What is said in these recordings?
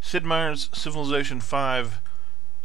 Sid Meier's Civilization 5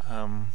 um,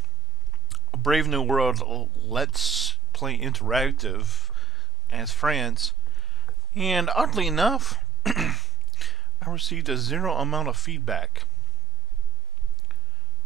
Brave New World Let's Play Interactive as France. And oddly enough, I received a zero amount of feedback.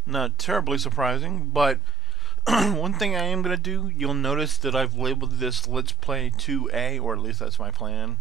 Not terribly surprising, but one thing I am going to do, you'll notice that I've labeled this Let's Play 2A, or at least that's my plan.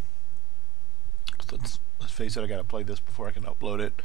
Let's, let's face it, I got to play this before I can upload it.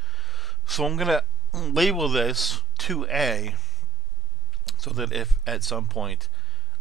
So I'm going to label this 2A so that if at some point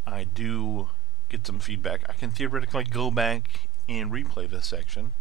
I do get some feedback, I can theoretically go back and replay this section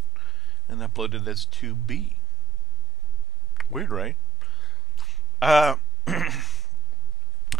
and upload it as 2B. Weird, right? Uh,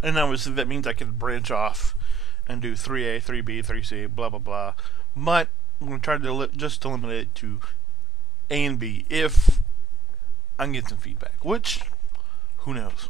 and obviously that means I can branch off and do 3A, 3B, 3C, blah, blah, blah. But I'm going to try to just limit it to A and B if I get some feedback, which, who knows.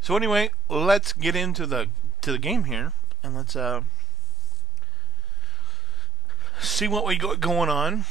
So anyway, let's get into the to the game here, and let's uh, see what we got going on.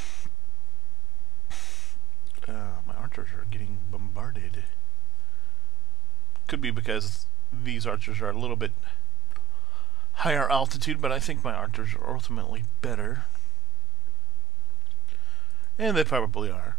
Uh, my archers are getting bombarded. Could be because these archers are a little bit higher altitude, but I think my archers are ultimately better. And they probably are.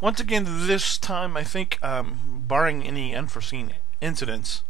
Once again, this time, I think, um, barring any unforeseen incidents,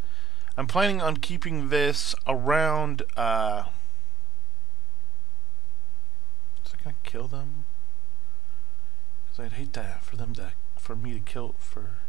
I'm planning on keeping this around, uh... Is it gonna kill them? Because I'd hate that for them to, for me to kill, for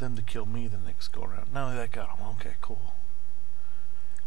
them to kill me the next go around. No, that got them. Okay, cool.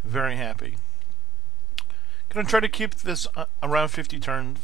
Very happy. Gonna try to keep this uh, around 50 turns.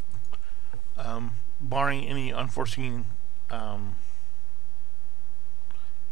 Um, barring any unforeseen, um,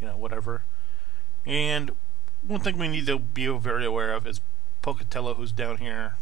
you know, whatever. And one thing we need to be very aware of is Pocatello, who's down here.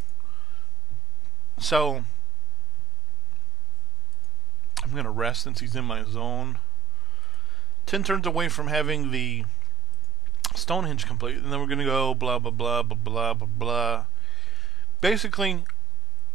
So, I'm going to rest since he's in my zone. 10 turns away from having the Stonehenge complete, and then we're going to go blah, blah, blah, blah, blah, blah, blah. Basically,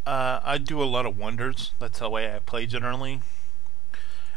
uh, I do a lot of wonders. That's the way I play generally.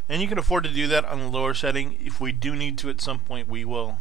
And you can afford to do that on the lower setting. If we do need to at some point, we will.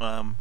Um,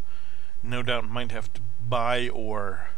no doubt might have to buy or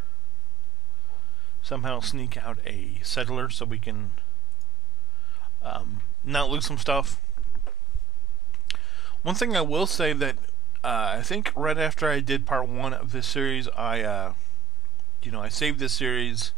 somehow sneak out a settler so we can um, not lose some stuff. One thing I will say that uh, I think right after I did part one of this series, I, uh, you know, I saved this series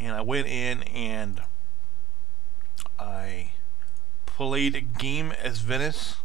and I went in and I played a game as Venice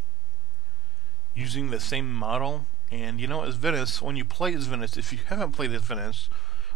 using the same model. And you know, as Venice, when you play as Venice, if you haven't played as Venice,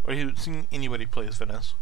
or you haven't seen anybody play as Venice,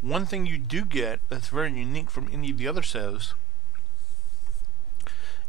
one thing you do get that's very unique from any of the other civs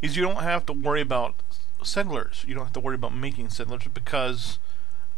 is you don't have to worry about settlers. You don't have to worry about making settlers because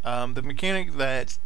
um, the mechanic that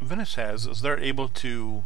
Venice has is they're able to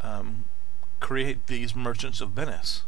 um, create these merchants of Venice.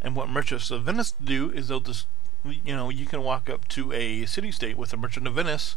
And what merchants of Venice do is they'll just, you know, you can walk up to a city state with a merchant of Venice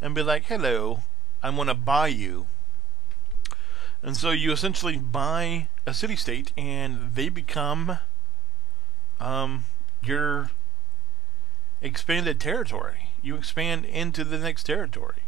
and be like, hello, I want to buy you. And so you essentially buy a city state and they become um, your expanded territory. You expand into the next territory.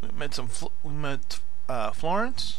We met some. we met uh, Florence.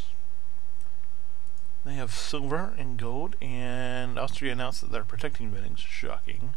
They have silver and gold, and Austria announced that they're protecting Venice. Shocking.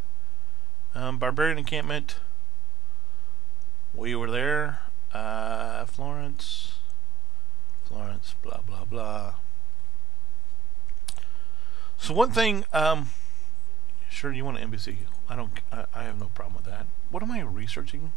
Um, Barbarian encampment. We were there. Uh, Florence. Florence. Blah blah blah. So one thing, um, sure you want an embassy. I don't. I, I have no problem with that. What am I researching?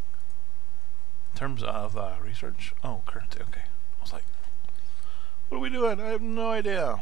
In terms of uh, research? Oh, currency. Okay. I was like, what are we doing? I have no idea.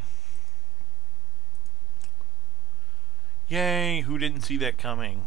Yay, who didn't see that coming?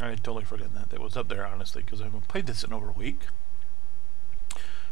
I totally forgot that. That was up there, honestly, because I haven't played this in over a week.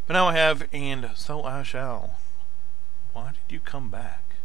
But now I have, and so I shall. Why did you come back?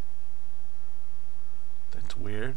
That's weird.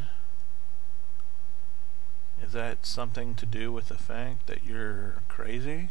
Is that something to do with the fact that you're crazy?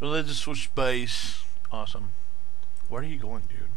Religious base. Awesome. Where are you going, dude?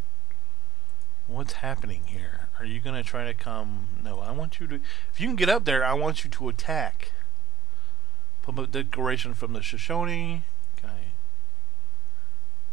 What's happening here? Are you gonna try to come? No, I want you to. If you can get up there, I want you to attack. Public declaration from the Shoshone. I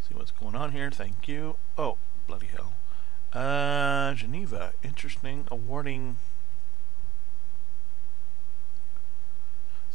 see what's going on here? Thank you. Oh, bloody hell. Uh, Geneva. Interesting. Awarding.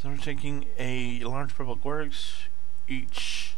So taking a large public works. Each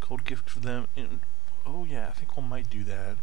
gold gift for them. In, oh yeah, I think we might do that.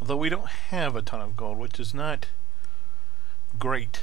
Although we don't have a ton of gold, which is not great.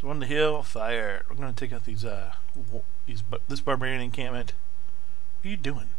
So on the hill, fire. We're gonna take out these uh these this barbarian encampment. What are you doing?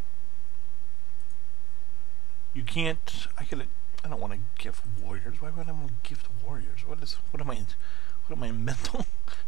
You can't. I could. I don't want to gift warriors. Why would I want to gift warriors? What is? What am I? What am I mental?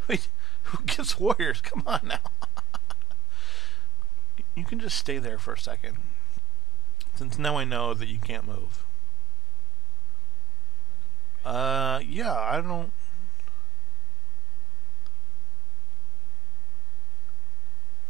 Wait, who gives warriors? Come on now. you can just stay there for a second. Since now I know that you can't move. Uh, yeah, I don't...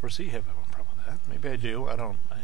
foresee having a problem with that. Maybe I do. I don't know.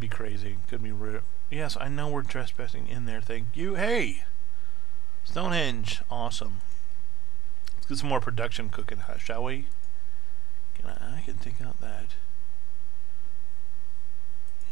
Be crazy. Could be rude. Yes, I know we're trespassing in there. Thank you. Hey, Stonehenge. Awesome. Let's get some more production cooking, huh, shall we? Can I, I can take out that.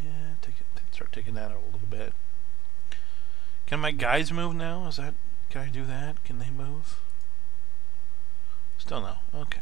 Yeah, take it. Start taking that out a little bit. Can my guys move now? Is that? Can I do that? Can they move? Still no. Okay.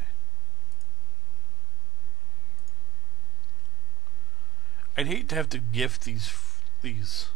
I'd hate to have to gift these these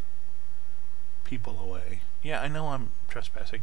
people away. Yeah, I know I'm trespassing.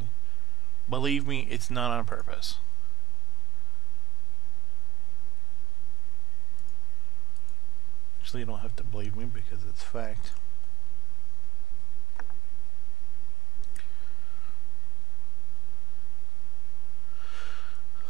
Believe me, it's not on purpose. Actually, you don't have to believe me because it's fact.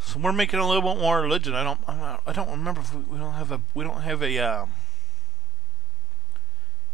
So we're making a little bit more religion. I don't. I don't remember if we, we, don't have a. We don't have a uh,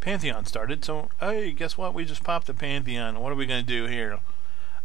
pantheon started. So hey, guess what? We just popped the pantheon. What are we gonna do here?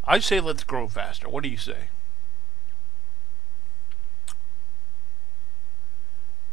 I say let's grow faster. What do you say?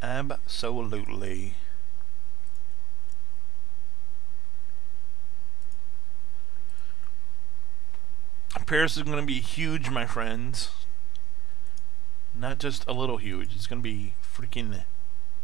Absolutely. Paris is going to be huge, my friends. Not just a little huge. It's going to be freaking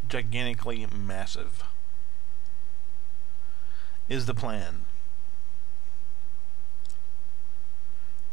gigantically massive. Is the plan.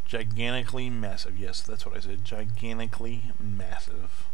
Gigantically massive. Yes, that's what I said. Gigantically massive.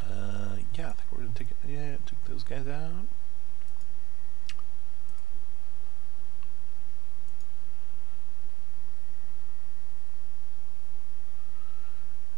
Uh, yeah, I think we're to take it. Yeah, took those guys out.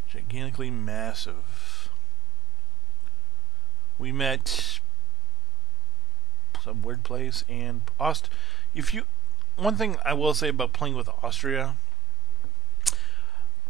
gigantically massive. We met some weird place and Aust. If you, one thing I will say about playing with Austria,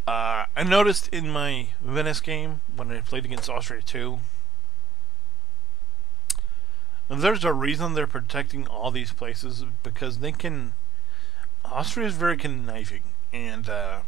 uh, I noticed in my Venice game when I played against Austria too. There's a reason they're protecting all these places because they can. Austria is very conniving, and uh,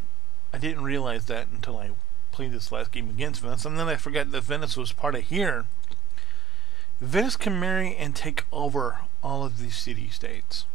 I didn't realize that until I played this last game against Venice, and then I forgot that Venice was part of here. Venice can marry and take over all of these city-states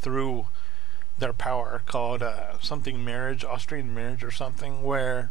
through their power called uh, something marriage, Austrian marriage or something, where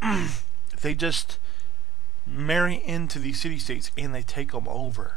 they just marry into these city-states and they take them over.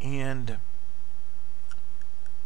And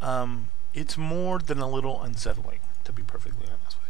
um, it's more than a little unsettling, to be perfectly honest with you.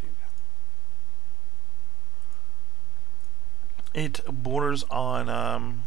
It borders on um,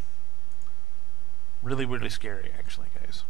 really, really scary, actually, guys.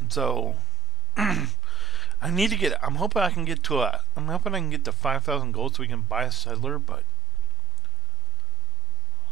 And so, I need to get. I'm hoping I can get to a. I'm hoping I can get to 5,000 gold so we can buy a settler, but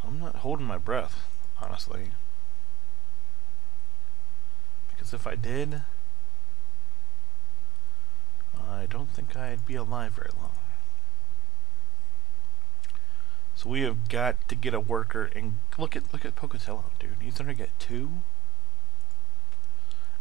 I'm not holding my breath, honestly. Because if I did, I don't think I'd be alive very long. So we have got to get a worker and look at look at Pocatello, dude. He's gonna get two.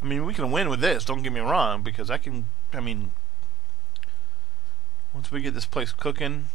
I mean, we can win with this. Don't get me wrong, because I can. I mean, once we get this place cooking,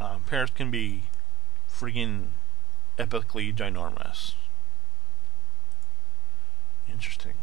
um, Paris can be freaking epically ginormous. Interesting.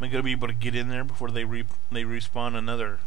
Am I gonna be able to get in there before they re they respawn another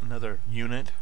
another unit?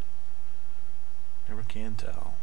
Never can tell.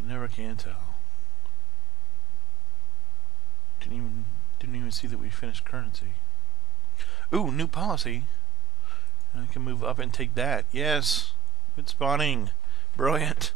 You never can tell. Didn't even didn't even see that we finished currency. Ooh, new policy. I can move up and take that. Yes. Good spawning. Brilliant.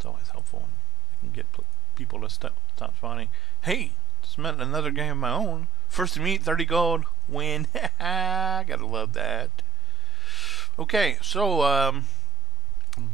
It's always helpful. I can get people to stop, stop spawning. Hey, met another game of my own. First to meet, 30 gold. Win. I gotta love that. Okay, so, um,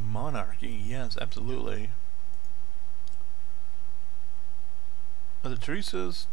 monarchy. Yes, absolutely. Mother Teresa's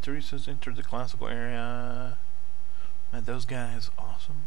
Teresa's entered the classical area. Man, those guys awesome.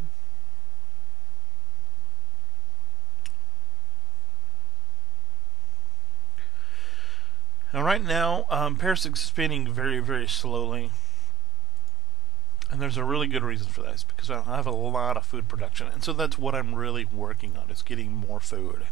Now, right now, um, Paris is spinning very, very slowly. And there's a really good reason for that. It's because I have a lot of food production. And so that's what I'm really working on, is getting more food.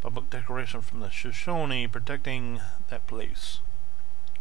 Public declaration from the Shoshone protecting that place.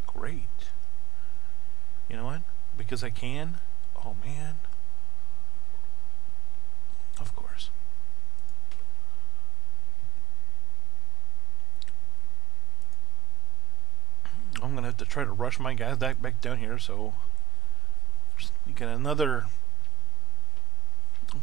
Great. You know what? Because I can? Oh, man. Of course. I'm to have to try to rush my guys back, back down here, so... You get another...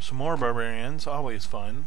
Some more barbarians, always fun.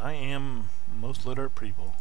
I am most literate people.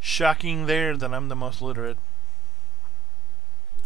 Shocking there that I'm the most literate.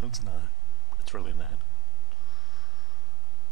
It's not. It's really not.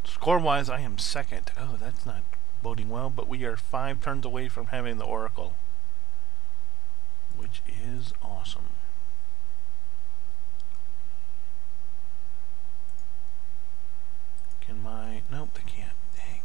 Score-wise, I am second. Oh, that's not boding well, but we are five turns away from having the Oracle. Which is awesome. Can my... Nope, they can't. Dang.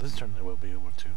This turn they will be able to.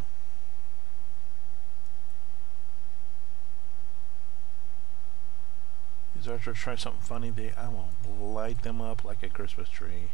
These archers try something funny, they I will light them up like a Christmas tree.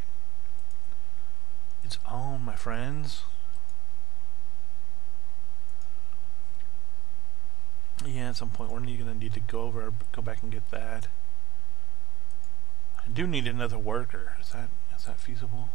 It's on, my friends. Yeah, at some point we're going to need to go over, go back and get that. I do need another worker. Is that is that feasible?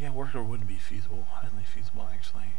Yeah, worker would be feasible. Highly feasible, actually.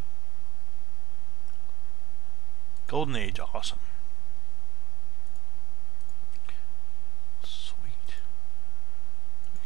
Golden Age, awesome.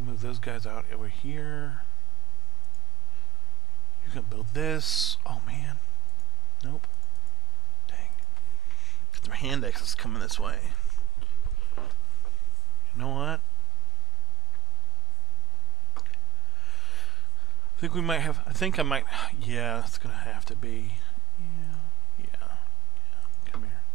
Can move those guys out over here. You can build this. Oh man. Nope. Dang. The hand axe is coming this way. You know what? I think we might have, I think I might, yeah, it's going to have to be, yeah, yeah, yeah, come here.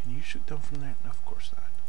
Can you shoot them from there? No, of course not.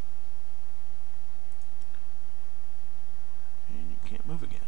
Can't move again.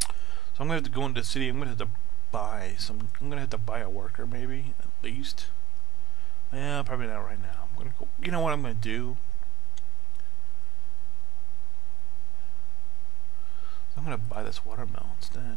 So I'm gonna have to go into the city. I'm gonna have to buy some. I'm gonna have to buy a worker, maybe at least. Yeah, probably not right now. I'm gonna go. You know what I'm gonna do? I'm gonna buy this watermelon instead,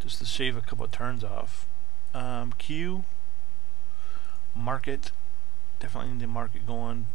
just to shave a couple of turns off. Um, Q market. Definitely need the market going.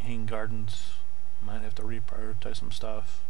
Hanging gardens might have to reprioritize some stuff.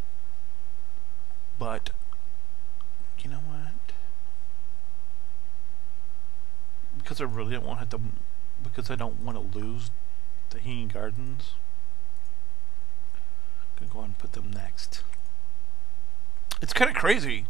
But, you know what? Because I really don't want to, because I don't want to lose the Hanging Gardens, I'm to go and put them next. It's kind of crazy,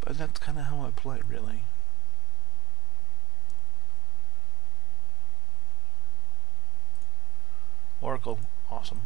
but that's kind of how I play, really. Oracle, awesome.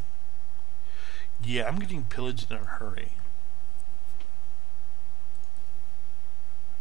Yeah, I'm getting pillaged in a hurry.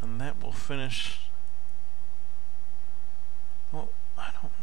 And that will finish... Well, I don't...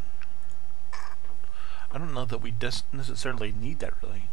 I don't know that we necessarily need that, really.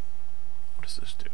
What does this do?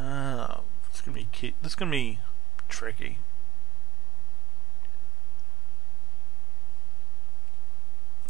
Oh, it's gonna be... This is gonna be tricky.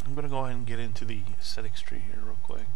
I'm going to go ahead and get into the aesthetics tree here real quick.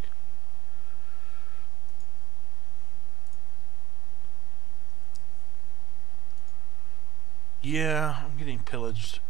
Yeah, I'm getting pillaged.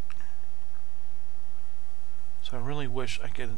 So I really wish I could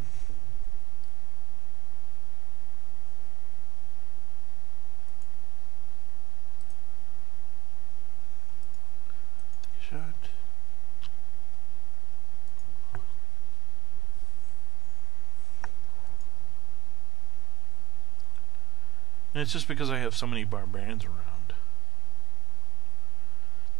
And it's just because I have so many barbarians around.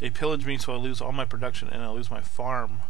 They pillage me so I lose all my production and I lose my farm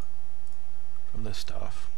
from this stuff.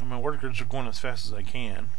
And my workers are going as fast as I can.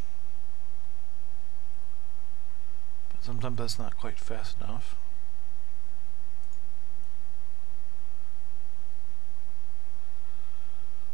But sometimes that's not quite fast enough.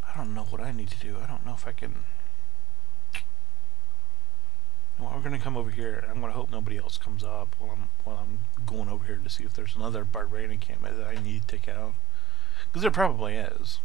I don't know what I need to do. I don't know if I can... Well, we're going to come over here. I'm going to hope nobody else comes up while I'm, while I'm going over here to see if there's another barbarian encampment that I need to take out. Because there probably is.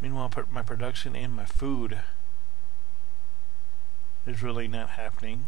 Meanwhile, put my production and my food is really not happening.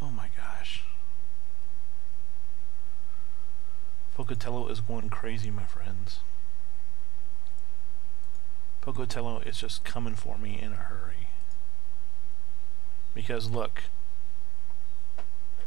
Oh my gosh. Pocatello is going crazy, my friends. Pocatello is just coming for me in a hurry. Because look,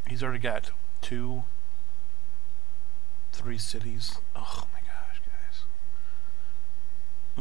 he's already got two, three cities. Oh my gosh, guys.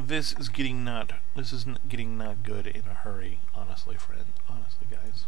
This is getting not, this is getting not good in a hurry, honestly, friend. Honestly, guys.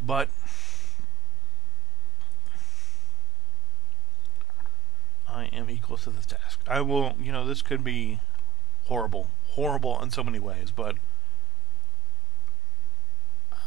But I am equal to the task. I will, you know, this could be horrible. Horrible in so many ways, but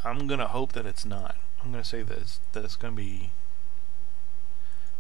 I'm going to hope that it's not. I'm going to say that it's, that it's going to be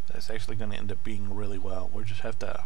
that it's actually going to end up being really well. We just have to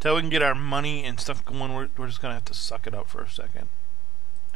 till we can get our money and stuff going, we're, we're just going to have to suck it up for a second.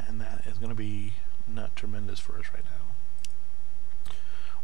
And that is going to be not tremendous for us right now.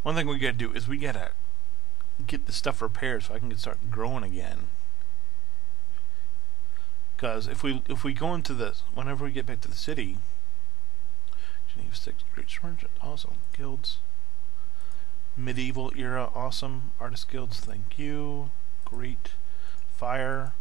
One thing we gotta do is we gotta get the stuff repaired so I can get start growing again. Because if we if we go into this, whenever we get back to the city, Geneva Six Great Merchant, awesome guilds, medieval era, awesome artist guilds, thank you, great, fire,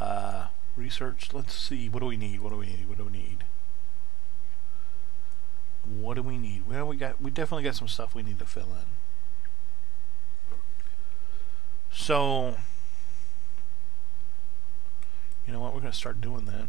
uh, research. Let's see, what do we need? What do we need? What do we need? What do we need? Well, we got we definitely got some stuff we need to fill in. So, you know what? We're going to start doing that.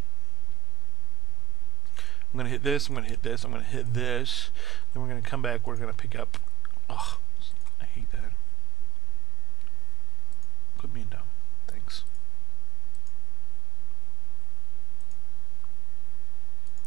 I'm going to hit this, I'm going to hit this, I'm going to hit this. Then we're going to come back, we're going to pick up... Oh, I hate that. Quit being dumb. Thanks.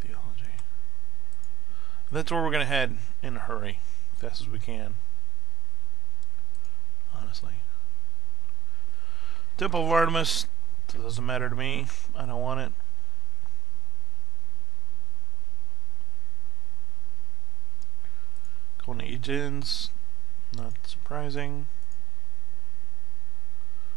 Theology. That's where we're going to head in a hurry, fast as we can. Honestly. Temple of Artemis, doesn't matter to me. I don't want it. To Aegeans, not surprising.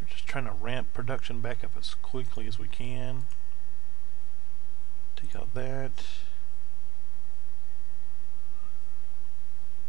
We're just trying to ramp production back up as quickly as we can. Take out that.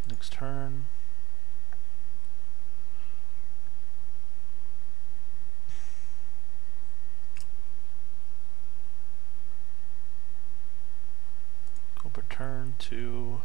Next turn. Go turn to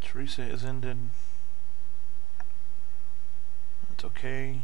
Teresa is ended. That's okay.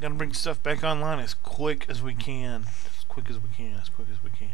Gotta bring stuff back online as quick as we can. As quick as we can, as quick as we can.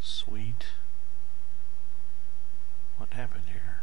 Sweet. What happened here?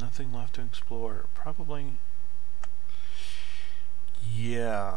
Nothing left to explore. Probably... Yeah.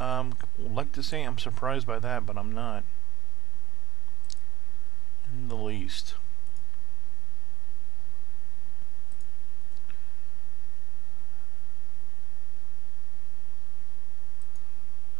Um, like to say I'm surprised by that, but I'm not. In the least.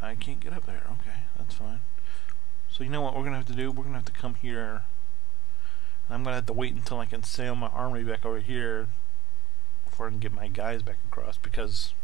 I can't get up there. Okay, that's fine. So you know what we're going to have to do? We're going to have to come here. I'm going to have to wait until I can sail my army back over here before I can get my guys back across because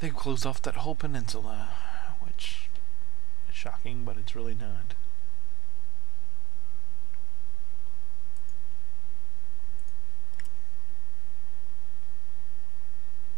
they've closed off that whole peninsula, which is shocking, but it's really not.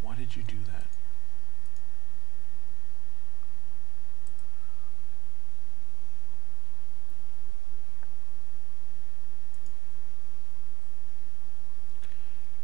Why did you do that?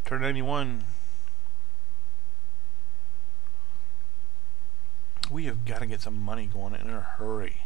Turn 91. We have got to get some money going in a hurry.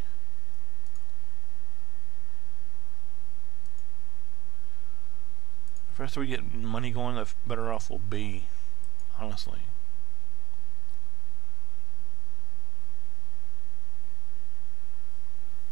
The faster we get money going, the better off we'll be, honestly.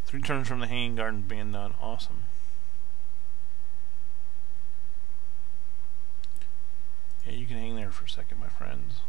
Three turns from the hanging garden being done. Awesome. Yeah, you can hang there for a second, my friends.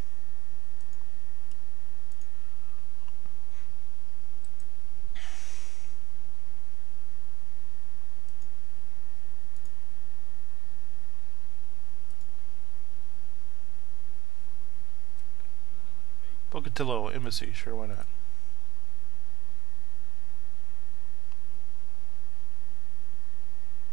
Pocatello Embassy, sure, why not?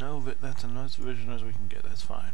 No, that's as vision as we can get. That's fine.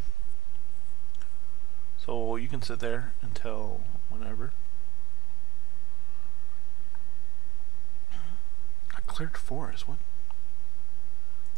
So you can sit there until whenever. I cleared forest. What?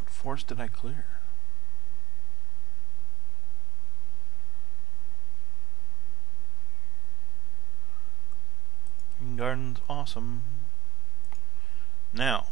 What forest did I clear? Garden's awesome. Now,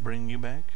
bring you back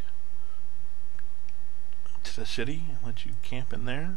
to the city and let you camp in there.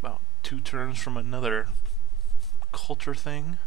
About two turns from another culture thing.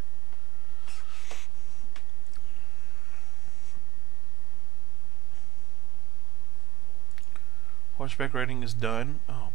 Horseback riding is done. Oh.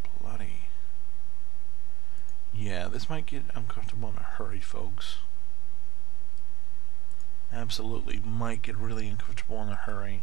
Yeah, this might get uncomfortable in a hurry, folks. Absolutely might get really uncomfortable in a hurry.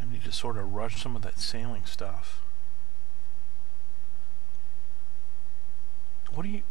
I need to sort of rush some of that sailing stuff. What are you...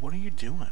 What are you doing?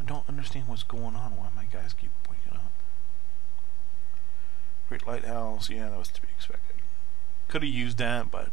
I don't understand what's going on, why my guys keep waking up. Great Lighthouse, yeah, that was to be expected. Could have used that, but...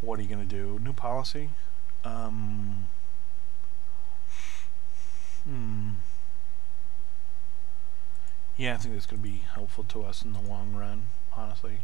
What are you going to do? New policy? Um... Hmm... Yeah, I think that's going to be helpful to us in the long run, honestly.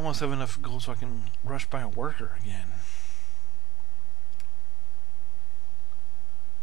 I almost have enough gold so I can rush by a worker again.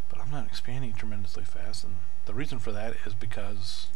But I'm not expanding tremendously fast, and the reason for that is because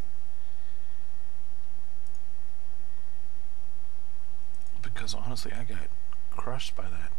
because honestly I got crushed by that.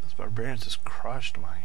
Those barbarians just crushed my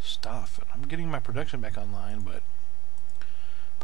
stuff. And I'm getting my production back online, but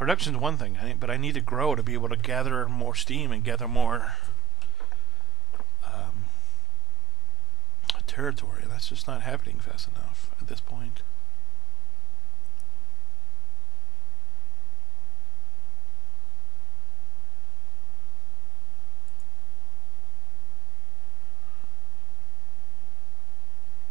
production's one thing, but I need to grow to be able to gather more steam and gather more um, territory. That's just not happening fast enough at this point.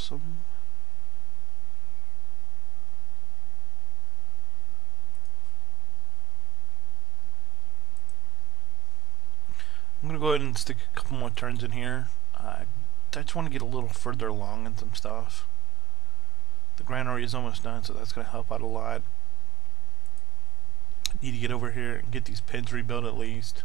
Awesome. Stick a couple more turns in here. Uh, I just want to get a little further along in some stuff. The granary is almost done, so that's going to help out a lot. Need to get over here and get these pins rebuilt at least.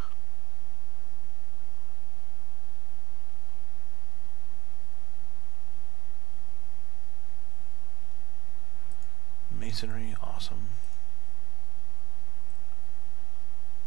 Masonry, awesome.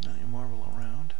Not any marble around.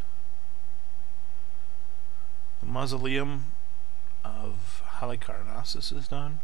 The mausoleum of Halicarnassus is done.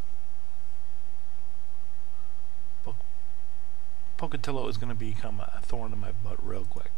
Pocatello is going to become a thorn in my butt real quick.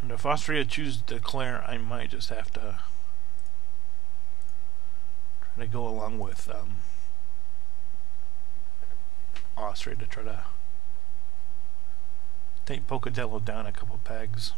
And if Austria chooses to declare, I might just have to try to go along with um, Austria to try to take Pocatello down a couple pegs.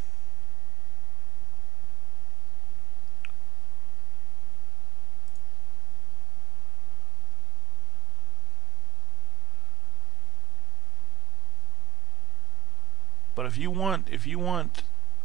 But if you want, if you want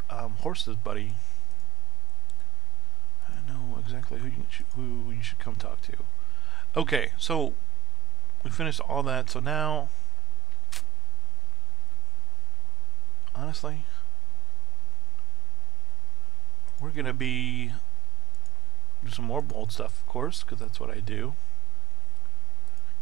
um, horses, buddy, I know exactly who you, should, who you should come talk to. Okay, so we finished all that. So now, honestly, we're gonna be do some more bold stuff, of course, because that's what I do.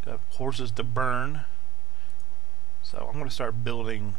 Got horses to burn. So I'm gonna start building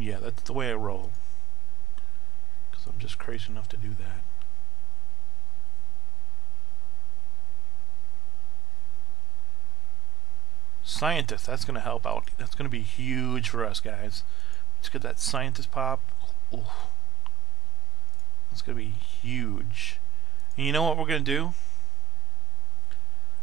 Yeah, that's the way I roll. Because I'm just crazy enough to do that. Scientist, that's going to help out. That's going to be huge for us, guys. Let's get that scientist pop. Ooh. That's going to be huge. And you know what we're going to do?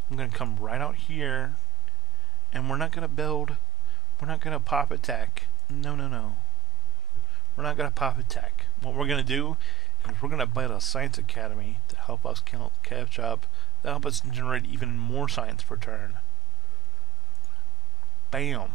I'm going to come right out here, and we're not going to build, we're not going to pop attack. No, no, no. We're not going to pop attack. What we're going to do is we're going to build a science academy to help us catch up, to help us generate even more science per turn. Bam.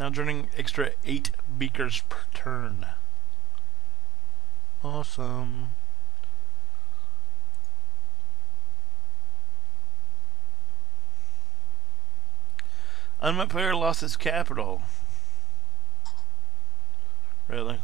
Now turning extra 8 beakers per turn. Awesome. Unmet player lost his capital. Really?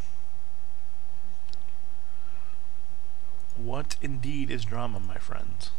What indeed is drama, my friends?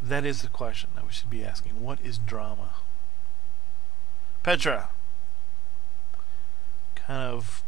That is the question that we should be asking. What is drama? Petra. Kind of.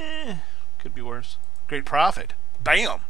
Eh, could be worse. Great prophet. Bam!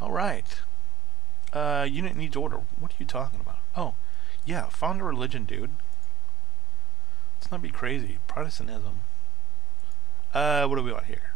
Alright. Uh, unit needs order. What are you talking about? Oh, yeah, found a religion, dude. Let's not be crazy. Protestantism. Uh, what do we want here?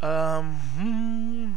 Um, hmm,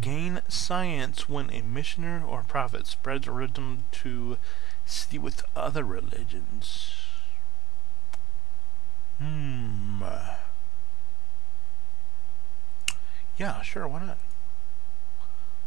gain science when a missioner or prophet spreads religion to city with other religions. Hmm. Yeah, sure, why not?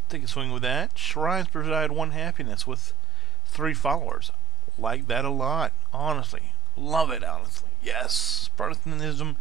Take a swing with that. Shrines provide one happiness with three followers. Like that a lot, honestly. Love it, honestly. Yes, Protestantism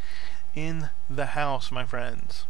in the house, my friends.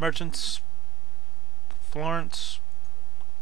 Merchants, Florence,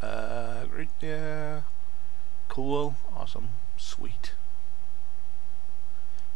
uh, great, yeah, cool, awesome, sweet.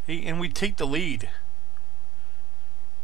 Hey, and we take the lead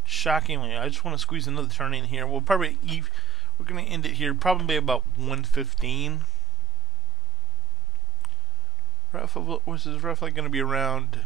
shockingly. I just want to squeeze another turn in here. We'll probably we're to end it here probably about 115. Roughly, which is roughly to be around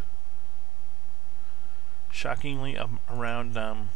shockingly um, around um,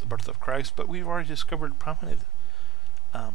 the birth of Christ, but we've already discovered prominent um,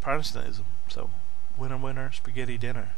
Protestantism. So, winner, winner, spaghetti dinner.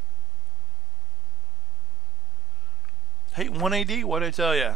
Hey, 1AD, what'd I tell you?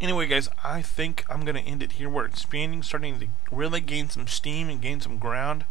anyway, guys, I think I'm going to end it here. We're expanding, starting to really gain some steam and gain some ground.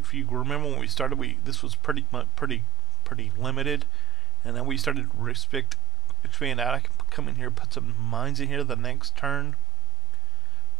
If you remember when we started, we this was pretty pretty pretty limited, and then we started to respect expand out. I can come in here, put some mines in here the next turn.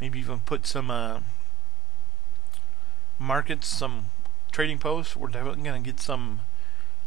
Maybe even put some uh, markets, some trading posts. We're definitely going to get some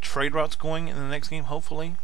trade routes going in the next game, hopefully.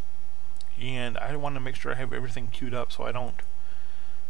And I want to make sure I have everything queued up so I don't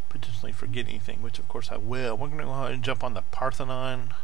potentially forget anything, which of course I will. We're going to go ahead and jump on the Parthenon.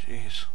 Jeez.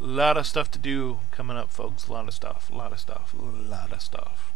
A lot of stuff to do coming up, folks. A lot of stuff. A lot of stuff. A lot of stuff.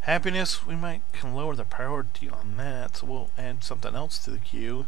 Happiness, we might can lower the priority on that, so we'll add something else to the queue.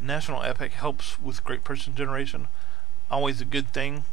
National Epic helps with great person generation. Always a good thing.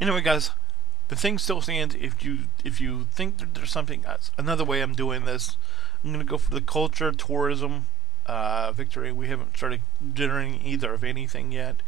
Anyway, guys, the thing still stands. If you if you think that there's something else, another way I'm doing this, I'm gonna go for the culture tourism uh, victory. We haven't started generating either of anything yet,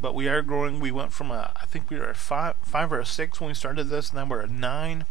but we are growing. We went from a I think we were at five five or a six when we started this. Now we're at nine.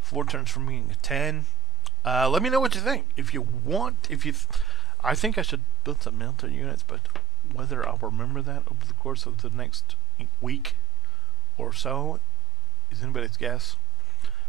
Four turns from being a ten. Uh, let me know what you think. If you want, if you, th I think I should build some military units, but whether I'll remember that over the course of the next week or so is anybody's guess.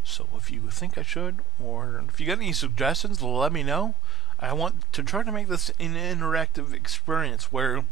So if you think I should, or if you got any suggestions, let me know. I want to try to make this an interactive experience where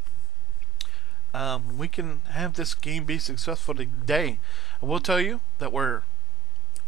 um, we can have this game be successful today. I will tell you that we're,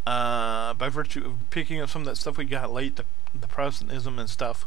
uh, by virtue of picking up some of that stuff we got late, the, the Protestantism and stuff,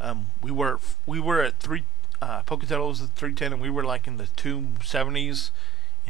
um, we were we were at three. Uh, Pocatello was at 310, and we were like in the 270s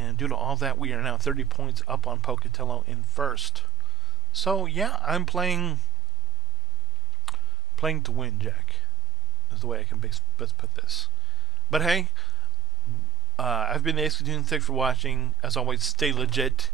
and due to all that, we are now 30 points up on Pocatello in first. So yeah, I'm playing playing to win, Jack. Is the way I can best, best put this. But hey, uh, I've been Ace Thanks for watching. As always, stay legit,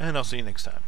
and I'll see you next time.